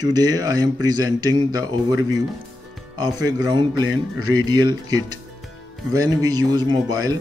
Today I am presenting the overview of a ground plane radial kit. When we use mobile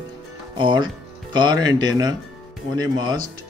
or car antenna on a mast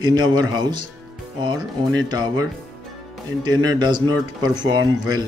in our house or on a tower, antenna does not perform well.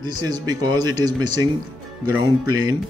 This is because it is missing ground plane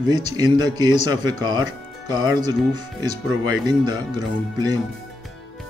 which in the case of a car, car's roof is providing the ground plane.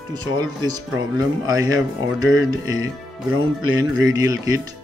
To solve this problem, I have ordered a ground plane radial kit.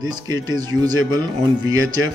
This kit is usable on VHF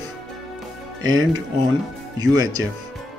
and on UHF.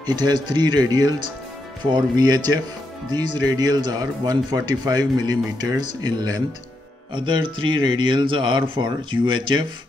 It has three radials for VHF. These radials are 145 millimeters in length. Other three radials are for UHF.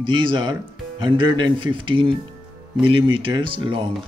These are 115 millimeters long.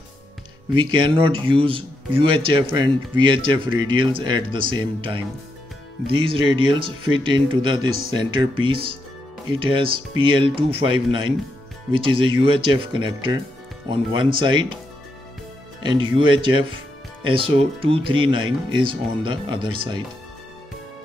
We cannot use UHF and VHF radials at the same time. These radials fit into the this centerpiece. It has PL259 which is a UHF connector on one side and UHF SO239 is on the other side.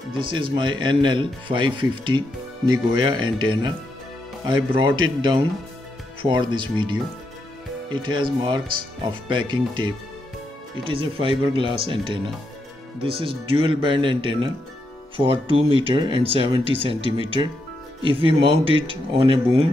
This is my NL550 Nagoya antenna. I brought it down for this video. It has marks of packing tape. It is a fiberglass antenna. This is dual band antenna for 2 meter and 70 centimeter. If we mount it on a boom,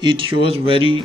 it shows very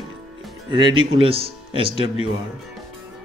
ridiculous SWR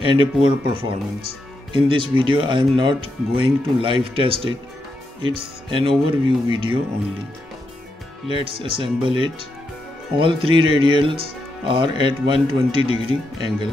and a poor performance. In this video I am not going to live test it. It's an overview video only. Let's assemble it. All three radials are at 120 degree angle.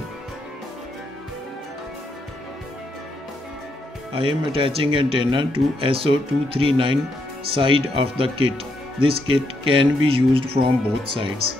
I am attaching antenna to SO239 side of the kit. This kit can be used from both sides.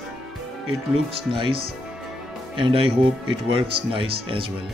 It looks nice and I hope it works nice as well.